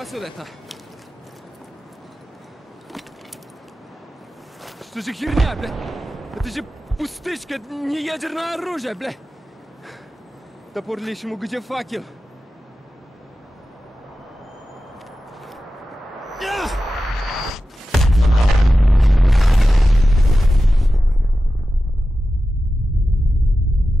это? Что же херня, бля? Это же пустышка, не ядерное оружие, бля! Топор лишь ему где факел?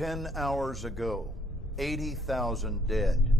10 hours ago, 80,000 dead.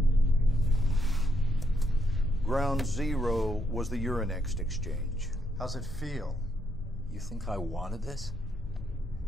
Ground zero was the Euronext exchange. How's it feel? You think I wanted this?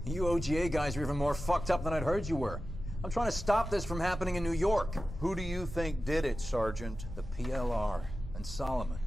You OGA guys are even more fucked up than I'd heard you were. I'm trying to stop this from happening in New York. Who do you think did it, Sergeant? The PLR and Solomon.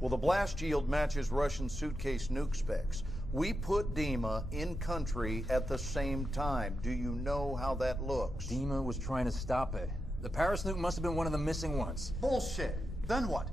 Well, the blast yield matches Russian suitcase nuke specs. We put Dima in country at the same time. Do you know how that looks? Dima was trying to stop it. The Paris nuke must have been one of the missing ones. Bullshit. Then what?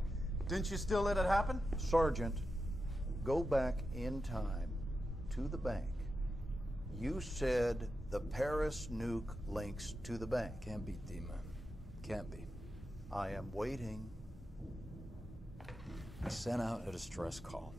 Didn't you still let it happen? Sergeant, go back in time to the bank. You said the Paris nuke links to the bank. Can't be Dima. Can't be. I am waiting. I sent out a distress call.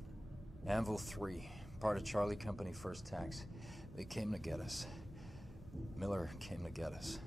Anvil 3, part of Charlie Company First Tax. They came to get us. Miller came to get us.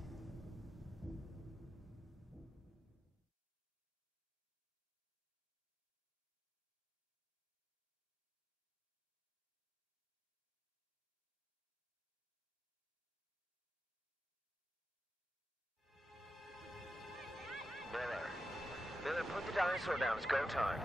Miller. Put the dinosaur down. It's go time.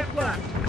it worked.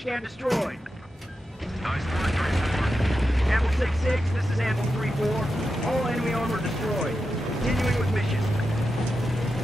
T-72s and destroyed. Nice work, 3-4. Anvil 6-6, this is Anvil 3-4. All enemy armor destroyed. Continuing with mission.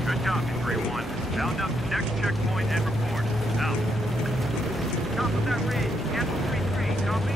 Good copy, 3-1. Bound up to next checkpoint and report. Out. Top of that ridge, Anvil 3-3, copy?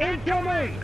Incoming!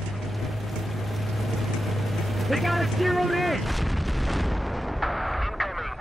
They got us zeroed in! Incoming,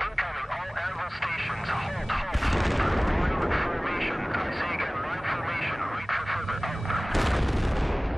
incoming, all Anvil stations. Halt, halt, halt. Line formation. I say again, line formation. Wait for further. Out.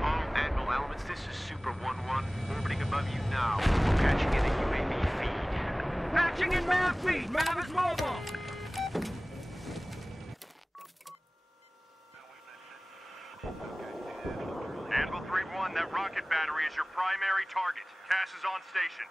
All Admiral elements, this is Super 1-1, orbiting above you now. Patching in a UAV feed. Patching in nav feed! Mavis mobile! Anvil 3-1, that rocket battery is your primary target. CAS is on station.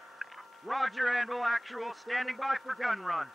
Roger, Anvil Actual, standing by for gun run.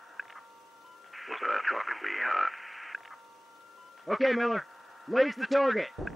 What's that fucking be, huh? Okay, Miller. Lace the target. Anvil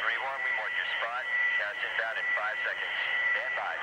3-1, we mark your spot. Counts inbound in five seconds. Stand by.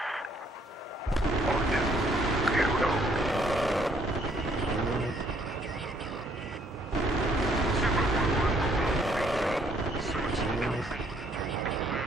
Super 1-1, source complete.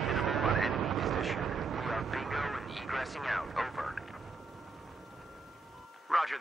Minimal on enemy position. We are bingo and egressing out. Over.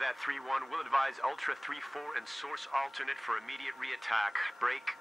Roger 3-1. We'll advise Ultra 3-4 and source alternate for immediate re-attack. Break.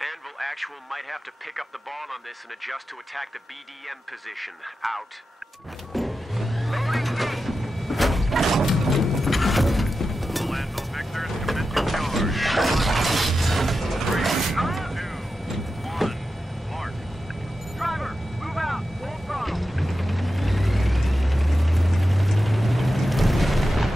Anvil Actual might have to pick up the ball on this and adjust to attack the BDM position. Out.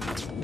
Thank you.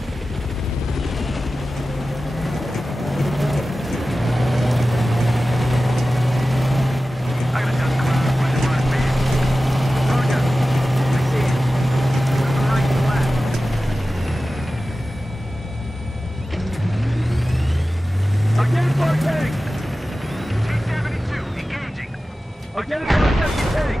Identify second tank!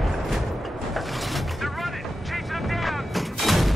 They're running! Chase them down!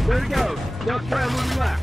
There it goes! Left trail moving left.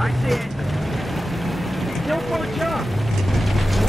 I see it. Don't for a jump!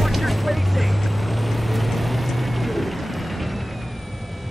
Watch your spacing!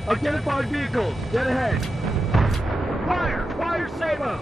Identify vehicles! Dead ahead! Fire! Fire sabot!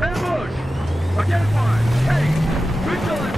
Ambush! Identify! Hey! Vigilance!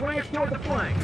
his way toward the flank.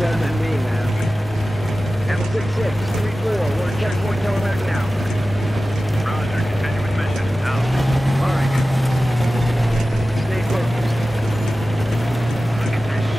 Done than me, man. Apple 6634, we're at checkpoint coming back now. Roger. Continue with mission. Out. Alright. Stay focused. Look at this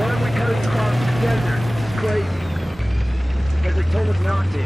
Why are we cutting across the desert? It's crazy. Because they told us not to.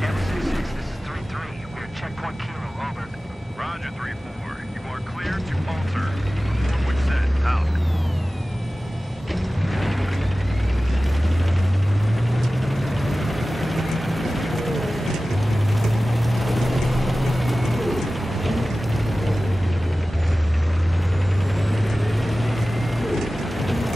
Apple 66, this is 3-3. We're at checkpoint Kilo, over. Roger, 3-4. You are clear to alter. Forward set. Out.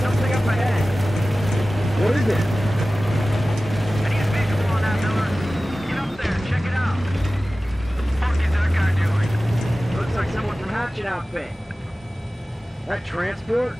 Something up ahead. What is it? I need a visual on that, Miller. Get up there, check it out. What the fuck is that guy doing? Looks like someone from Hatchet Outfit. That transport?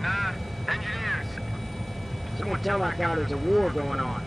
Nah, engineers. Someone tell that guy there's a war going on.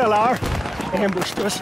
PLR ambushed us.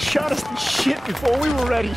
Shot us to shit before we were ready.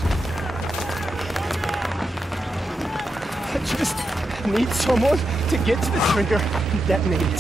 I just need someone to get to the trigger and detonate it.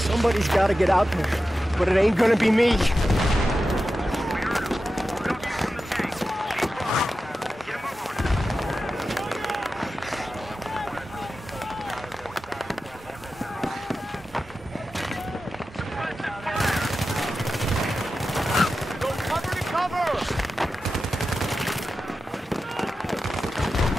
Somebody's gotta get out there, but it ain't gonna be me.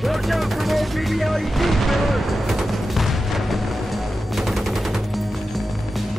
Watch out for more BBLED killers!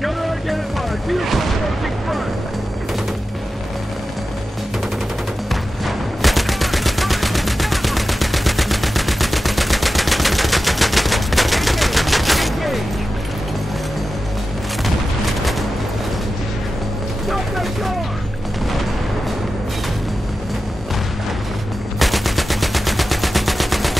Gunner identified! Vehicle approaching front!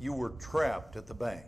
You were trapped at the bank.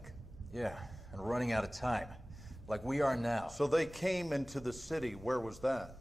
Yeah, and running out of time. Like we are now. So they came into the city. Where was that?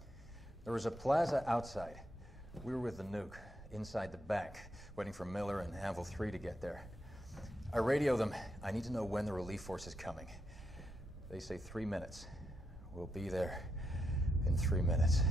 There was a plaza outside. We were with the nuke, inside the bank, waiting for Miller and Anvil 3 to get there. I radio them. I need to know when the relief force is coming. They say three minutes. We'll be there in three minutes.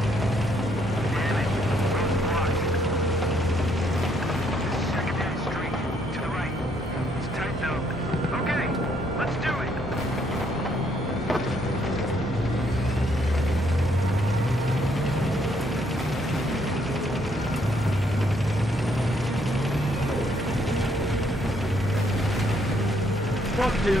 Dude.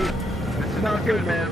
This is not good, man.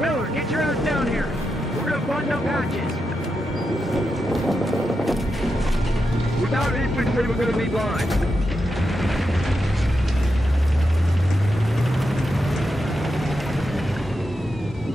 Miller, get your ass down here. We're gonna button up hatches. Without infantry, we're gonna be blind.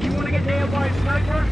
You wanna get nailed by a sniper?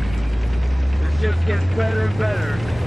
This just gets better and better.